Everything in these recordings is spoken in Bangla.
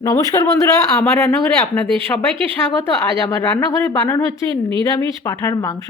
নমস্কার বন্ধুরা, আমার রান্নাঘরে আপনাদের সবাইকে স্বাগত। আজ আমার রান্নাঘরে বানানো হচ্ছে নিরামিষ পাঁঠার মাংস।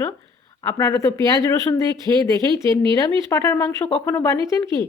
আপনারা তো পেঁয়াজ, রসুন দিয়ে খেয়ে দেখেইছেন, নিরামিষ পাঁঠার মাংস কখনো বানিয়েছেন কি?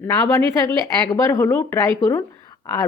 না বানিয়ে থাকলে একবার হলেও ট্রাই করুন। আর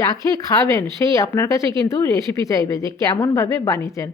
যাকে খাবেন, সেই আপনার কাছে কিন্তু রেসিপি চাইবে যে কেমনভাবে বানিয়েছেন।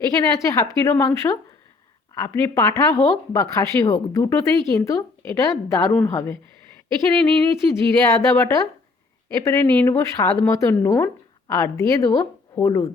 এখানে আছে হাফ কিলো মাংস। আপনি পাঁঠা হোক বা খাসি হোক, দুটোতেই কিন্তু এটা দারুণ হবে। এখানে নিয়ে নিয়েছি জিরে, আদা বাটা এরপরে নিয়ে নেব স্বাদ মতো নুন আর দিয়ে দেবো হলুদ।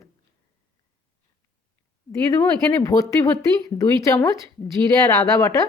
দিয়ে দেবো এখানে ভর্তি ভর্তি দুই চামচ জিরে আর আদা বাটা।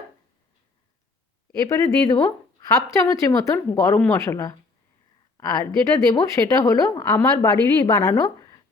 এরপরে দিয়ে দেবো হাফ চামচের মতন গরম মশলা। আর যেটা দেবো সেটা হলো আমার বাড়িরই বানানো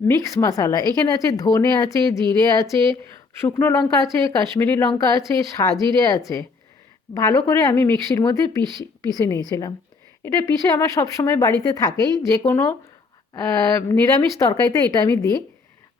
মিক্স মশলা। এখানে আছে ধনে আছে, জিরে আছে, শুকনো লঙ্কা আছে, কাশ্মীরি লঙ্কা আছে, সাজিরে আছে। ভালো করে আমি মিক্সির মধ্যে পিষে পিষে নিয়েছিলাম। এটা পিষে আমার সবসময় বাড়িতে থাকেই। যে কোনো নিরামিষ তরকারিতে এটা আমি দিই।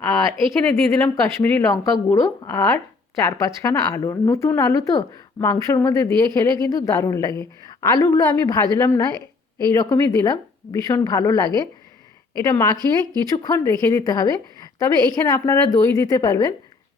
আর এখানে দিয়ে দিলাম কাশ্মীরি লঙ্কা গুঁড়ো আর চার পাঁচখানা আলু। নতুন আলু তো মাংসর মধ্যে দিয়ে খেলে কিন্তু দারুণ লাগে। আলুগুলো আমি ভাজলাম না এই রকমই দিলাম, ভীষণ ভালো লাগে। এটা মাখিয়ে কিছুক্ষণ রেখে দিতে হবে। তবে এখানে আপনারা দই দিতে পারবেন।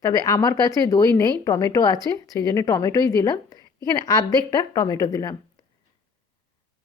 তবে আমার কাছে দই নেই, টমেটো আছে, সেই জন্য টমেটোই দিলাম। এখানে আর্ধেকটা টমেটো দিলাম।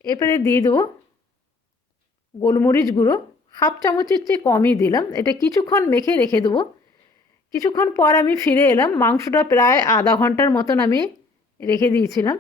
এরপরে দিয়ে দেবো গোলমরিচ গুঁড়ো। হাফ চামচের চেয়ে কমই দিলাম। এটা কিছুক্ষণ মেখে রেখে দেবো। কিছুক্ষণ পর আমি ফিরে এলাম। মাংসটা প্রায় আধা ঘণ্টার মতন আমি রেখে দিয়েছিলাম।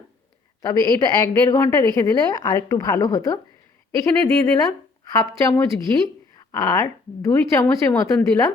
তবে এটা এক দেড় ঘণ্টা রেখে দিলে আর একটু ভালো হতো। এখানে দিয়ে দিলাম হাফ চামচ ঘি আর দুই চামচের মতন দিলাম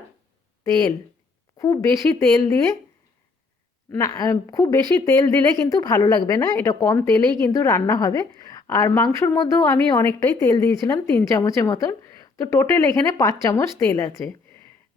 তেল। খুব বেশি তেল দিয়ে না, খুব বেশি তেল দিলে কিন্তু ভালো লাগবে না। এটা কম তেলেই কিন্তু রান্না হবে। আর মাংসর মধ্যেও আমি অনেকটাই তেল দিয়েছিলাম, তিন চামচের মতন। তো টোটাল এখানে পাঁচ চামচ তেল আছে।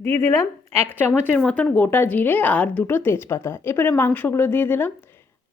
দিয়ে দিলাম এক চামচের মতন গোটা জিরে আর দুটো তেজপাতা। এরপরে মাংসগুলো দিয়ে দিলাম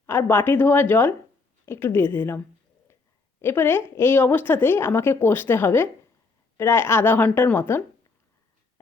আর বাটি ধোয়া জল একটু দিয়ে দিলাম। এরপরে এই অবস্থাতেই আমাকে কষতে হবে প্রায় আধা ঘণ্টার মতন।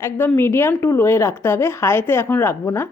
একদম মিডিয়াম টু লোয়ে রাখতে হবে হাইতে এখন রাখব না।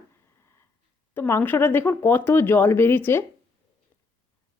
তো মাংসটা দেখুন কত জল বেরিয়েছে।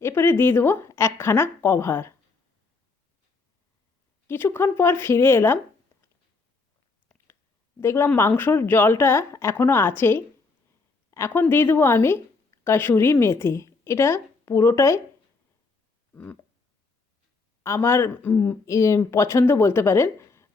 এরপরে দিয়ে দেবো একখানা কভার কিছুক্ষণ পর ফিরে এলাম। দেখলাম মাংসর জলটা এখনও আছেই। এখন দিয়ে দেবো আমি কাসুরি মেথি। এটা পুরোটাই আমার পছন্দ বলতে পারেন।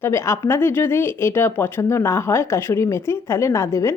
তবে আপনাদের যদি এটা পছন্দ না হয় কাসুরি মেথি, তাহলে না দেবেন।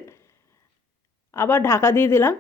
আবার ঢাকা দিয়ে দিলাম।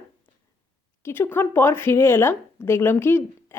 কিছুক্ষণ পর ফিরে এলাম, দেখলাম কি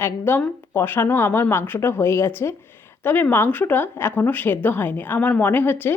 একদম কষানো আমার মাংসটা হয়ে গেছে। তবে মাংসটা এখনও সেদ্ধ হয়নি। আমার মনে হচ্ছে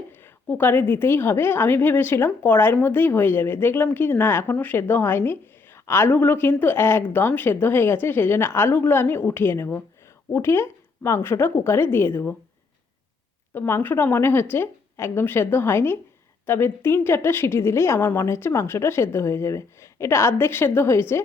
কুকারে দিতেই হবে। আমি ভেবেছিলাম কড়াইয়ের মধ্যেই হয়ে যাবে। দেখলাম কি না এখনও সেদ্ধ হয়নি। আলুগুলো কিন্তু একদম সেদ্ধ হয়ে গেছে সেই জন্য আলুগুলো আমি উঠিয়ে নেব। উঠিয়ে মাংসটা কুকারে দিয়ে দেবো। তো মাংসটা মনে হচ্ছে একদম সেদ্ধ হয়নি। তবে তিন চারটা সিটি দিলেই আমার মনে হচ্ছে মাংসটা সেদ্ধ হয়ে যাবে। এটা আর্ধেক সেদ্ধ হয়েছে।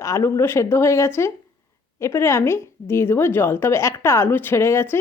তো আলুগুলো সেদ্ধ হয়ে গেছে। এরপরে আমি দিয়ে দেবো জল। তবে একটা আলু ছেড়ে গেছে,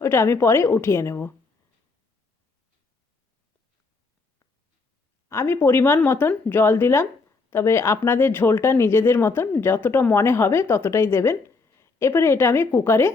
ওটা আমি পরে উঠিয়ে নেব। আমি পরিমাণ মতন জল দিলাম, তবে আপনাদের ঝোলটা নিজেদের মতন যতটা মনে হবে ততটাই দেবেন। এরপরে এটা আমি কুকারে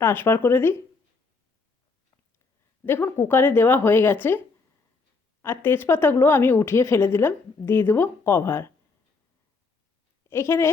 ট্রান্সফার করে দিই। দেখুন, কুকারে দেওয়া হয়ে গেছে। আর তেজপাতাগুলো আমি উঠিয়ে ফেলে দিলাম, দিয়ে দেবো কভার এখানে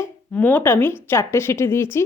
মোট আমি চারটে সিটি দিয়েছি।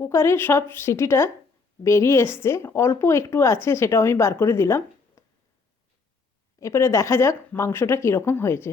কুকারের সব সিটিটা বেরিয়ে এসছে, অল্প একটু আছে সেটা আমি বার করে দিলাম। এরপরে দেখা যাক মাংসটা কীরকম হয়েছে।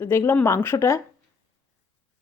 তো দেখলাম মাংসটা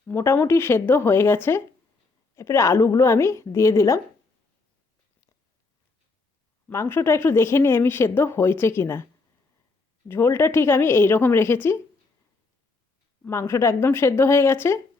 মোটামুটি সেদ্ধ হয়ে গেছে। এরপরে আলুগুলো আমি দিয়ে দিলাম। মাংসটা একটু দেখে নিই আমি সেদ্ধ হয়েছে কি না। ঝোলটা ঠিক আমি এই রকম রেখেছি। মাংসটা একদম সেদ্ধ হয়ে গেছে।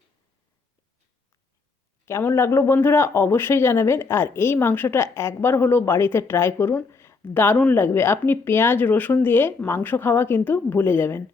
কেমন লাগল বন্ধুরা অবশ্যই জানাবেন। আর এই মাংসটা একবার হলো বাড়িতে ট্রাই করুন। দারুণ লাগবে। আপনি পেঁয়াজ, রসুন দিয়ে মাংস খাওয়া কিন্তু ভুলে যাবেন।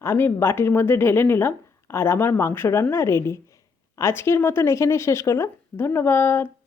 আমি বাটির মধ্যে ঢেলে নিলাম আর আমার মাংস রান্না রেডি আজকের মতন এখানেই শেষ করলাম। ধন্যবাদ।